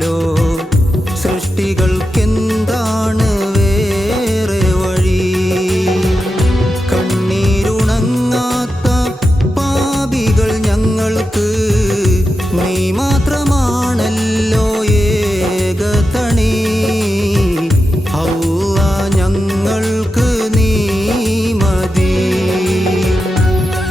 calor.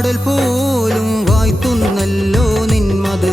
കടൽ പോലും വായ്ത്തുന്നല്ലോ നിന്മത്.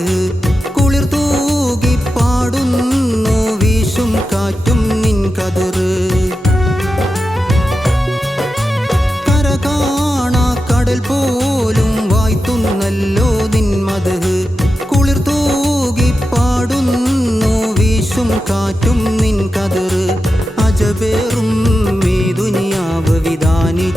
കുളിർ തൂകി പാടുന്നു വീശും കാറ്റും നിൻ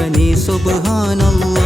नी सुबहानल्ला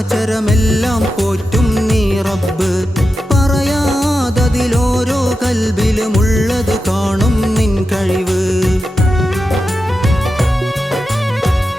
ചരാചരമെല്ലാം പോറ്റും നീ റബ്ബ്. പറയാതതിലോരോ കൽബിലുമുള്ളത് കാണും നിൻ കഴിവ്.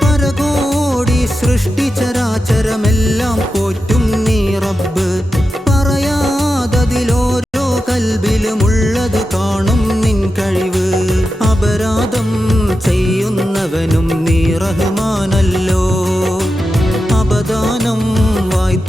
പരകോടി സൃഷ്ടി ചരാചരമെല്ലാം പോറ്റും നീ റബ്ബ്. പറയാതതിലോരോ കൽബിലുമുള്ളത് കാണും നിൻ കഴിവ്. അപരാധം ചെയ്യുന്നവനും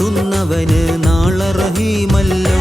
കാത്തുന്നവന് നാളെ റഹീമല്ലോ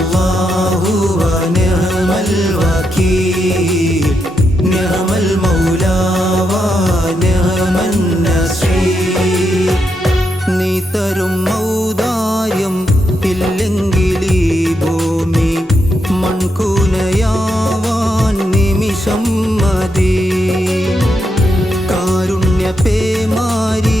നനഞ്ഞ പേമാരി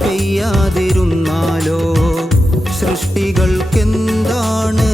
പെയ്യാതിരുന്നാലോ? സൃഷ്ടികൾക്കെന്താണ്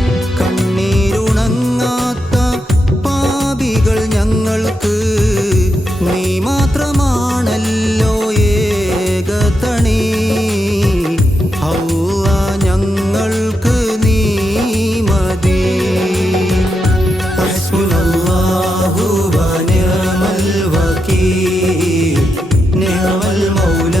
是某年。